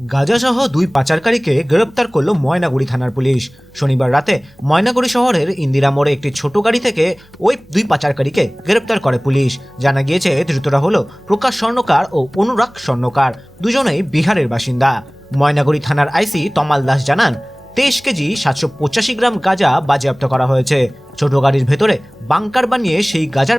গাজাসহ দুই পাচারকারীকে গ্রেপ্তার করল ময়নাগুড়ি থানার পুলিশ। শনিবার রাতে ময়নাগুড়ি শহরের ইন্দিরা মোড়ে একটি ছোট গাড়ি থেকে ওই দুই পাচারকারীকে গ্রেপ্তার করে পুলিশ। জানা গিয়েছে, ধৃতরা হলো প্রকাশ স্বর্ণকার ও অনুরাগ স্বর্ণকার। দুজনেই বিহারের বাসিন্দা। ময়নাগুড়ি থানার আইসি তমাল দাস জানান, তেইশ কেজি সাতশো পঁচাশি গ্রাম গাঁজা বাজেয়াপ্ত করা হয়েছে। ছোট গাড়ির ভেতরে বাংকার বানিয়ে সেই গাজার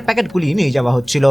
প্যাকেটগুলি নিয়ে যাওয়া হচ্ছিল।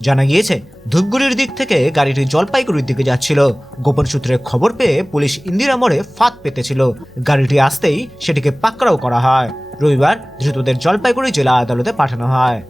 জানা গিয়েছে ধূপগুড়ির দিক থেকে গাড়িটি জলপাইগুড়ির দিকে যাচ্ছিল। গোপন সূত্রে খবর পেয়ে পুলিশ ইন্দিরা মোড়ে ফাঁদ পেতেছিল। গাড়িটি আসতেই সেটিকে পাকড়াও করা হয়। রবিবার ধৃতদের জলপাইগুড়ি জেলা আদালতে পাঠানো হয়।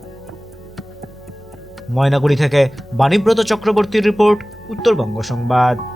ময়নাগুড়ি থেকে বাণীব্রত চক্রবর্তীর রিপোর্ট, উত্তরবঙ্গ সংবাদ।